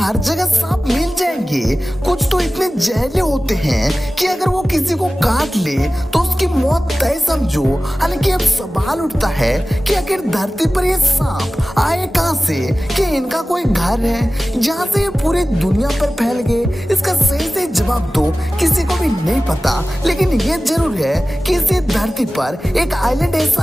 हर जगह सांप मिल जाएँगे। कुछ तो इतने जहरीले होते हैं कि अगर वो किसी को काट ले तो उसकी मौत तय समझो। हालाँकि अब सवाल उठता है कि आखिर धरती पर ये सांप आए कहाँ से? कि इनका कोई घर है? जहाँ से ये पूरी दुनिया पर फैल गए। इसका सही से जवाब दो किसी को भी नहीं पता। लेकिन ये ज़रूर है कि इस धरती पर एक आइलैंड ऐसा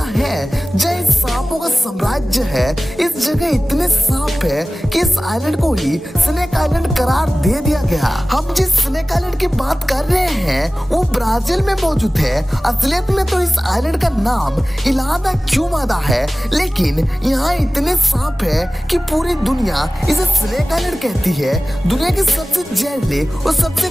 है, जहाँ सांपों का साम्राज्य है। इस जगह इतने सांप है इस आइलैंड को ही स्नेक आइलैंड करार दे दिया गया। हम जिस स्नेक आइलैंड की बात कर रहे हैं, वो ब्राज़ील में मौजूद है। असलियत में तो इस आइलैंड का नाम इलादा क्यूमादा है? लेकिन यहाँ इतने सांप है कि पूरी दुनिया इसे स्नेक आइलैंड कहती है। दुनिया के सबसे जहरीले और सबसे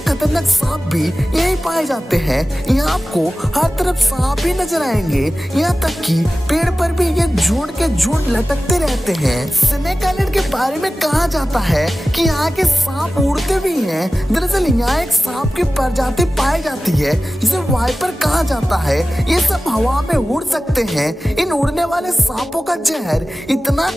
खतरनाक सांप भी यही पाए जाते हैं। यहाँ आपको हर तरफ़ सांप ही नज़र आएँगे। यहाँ तक कि पेड़ पर भी ये झुंड के झुंड लटकते रहते हैं। स्नेक आइलैंड के बारे में कहा जाता है कि यहाँ के सांप उड़ते भी हैं। दरअसल यहाँ एक सांप की प्रजाति पाई जाती है, जिसे वाइपर कहा जाता है। ये सब हवा में उड़ सकते हैं। इन उड़ने वाले सांपों का जहर इतना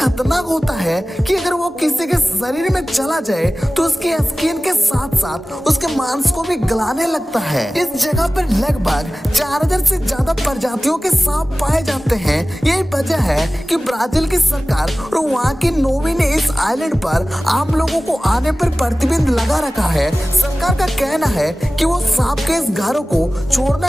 खतरनाक होता है कि अगर वो किसी के शरीर में चला जाए तो उसके स्किन के साथ साथ उसके मांस को भी गलाने लगता है। इस जगह पर लगभग चार हज़ार से ज़्यादा प्रजातियों के सांप पाए जाते हैं। यही वजह है कि ब्राज़ील की सरकार और वहाँ की नोवी ने इस आइलैंड पर आम लोगों को आने पर प्रतिबंध लगा रखा है। सरकार का कहना है कि वो सांप के इस घरों को छोड़ना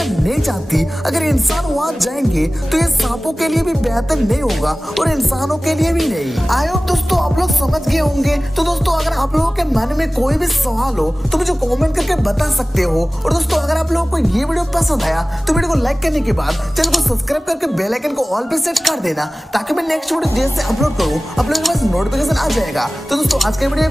नहीं चाहती। अगर इंसान वहाँ जाएँगे तो ये सांपों के लिए भी बेहतर नहीं होगा और इंसानों के लिए भी नहीं। होप दोस्तों, आप लोग समझ गए होंगे। तो दोस्तों, अगर आप लोगों के मन में कोई भी सवाल हो तो मुझे कमेंट करके बता सकते हो। और दोस्तों, अगर आप लोगों को ये वीडियो पसंद आया तो वीडियो को लाइक करने के बाद चैनल को सब्सक्राइब करके बेल आइकन को ऑल पे सेट कर देना, ताकि मैं नेक्स्ट वीडियो जैसे अपलोड करूँ, आप लोगों के पास नोटिफिकेशन आ जाएगा। तो दोस्तों, आज के वीडियो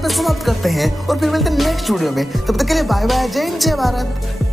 पे समाप्त करते हैं और फिर मिलते हैं नेक्स्ट वीडियो में। तब तक के लिए बाय बाय जय जय भारत।